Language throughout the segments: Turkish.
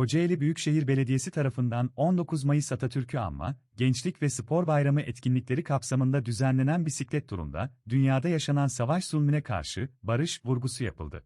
Kocaeli Büyükşehir Belediyesi tarafından 19 Mayıs Atatürk'ü anma, Gençlik ve Spor Bayramı etkinlikleri kapsamında düzenlenen bisiklet turunda, dünyada yaşanan savaş zulmüne karşı barış vurgusu yapıldı.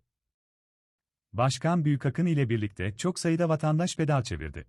Başkan Büyükakın ile birlikte çok sayıda vatandaş pedal çevirdi.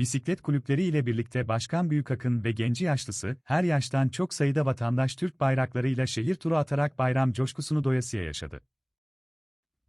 Bisiklet kulüpleri ile birlikte Başkan Büyükakın ve genci yaşlısı, her yaştan çok sayıda vatandaş Türk bayraklarıyla şehir turu atarak bayram coşkusunu doyasıya yaşadı.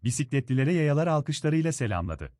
Bisikletlilere yayalar alkışlarıyla selamladı.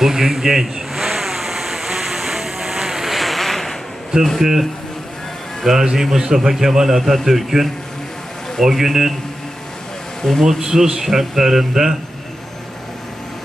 Bugün genç. Tıpkı Gazi Mustafa Kemal Atatürk'ün o günün umutsuz şartlarında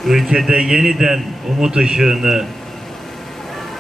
ülkede yeniden umut ışığını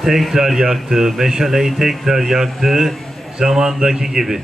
tekrar yaktığı, meşaleyi tekrar yaktığı zamandaki gibi.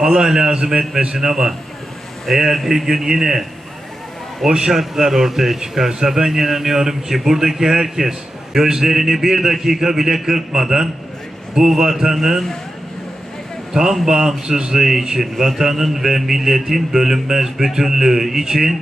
Allah lazım etmesin ama eğer bir gün yine o şartlar ortaya çıkarsa ben inanıyorum ki buradaki herkes gözlerini bir dakika bile kırpmadan bu vatanın tam bağımsızlığı için, vatanın ve milletin bölünmez bütünlüğü için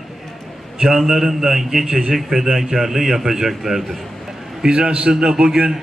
canlarından geçecek fedakarlığı yapacaklardır. Biz aslında bugün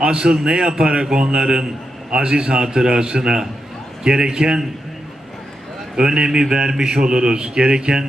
asıl ne yaparak onların aziz hatırasına gereken önemi vermiş oluruz, gereken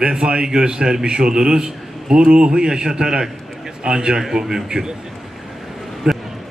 vefayı göstermiş oluruz. Bu ruhu yaşatarak ancak bu mümkün.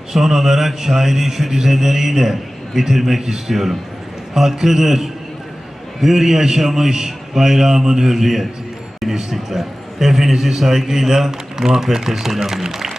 Son olarak şairin şu dizeleriyle bitirmek istiyorum. Hakkıdır hür yaşamış bayramın hürriyet. İstiklal. Hepinizi saygıyla, muhabbetle selamlıyorum.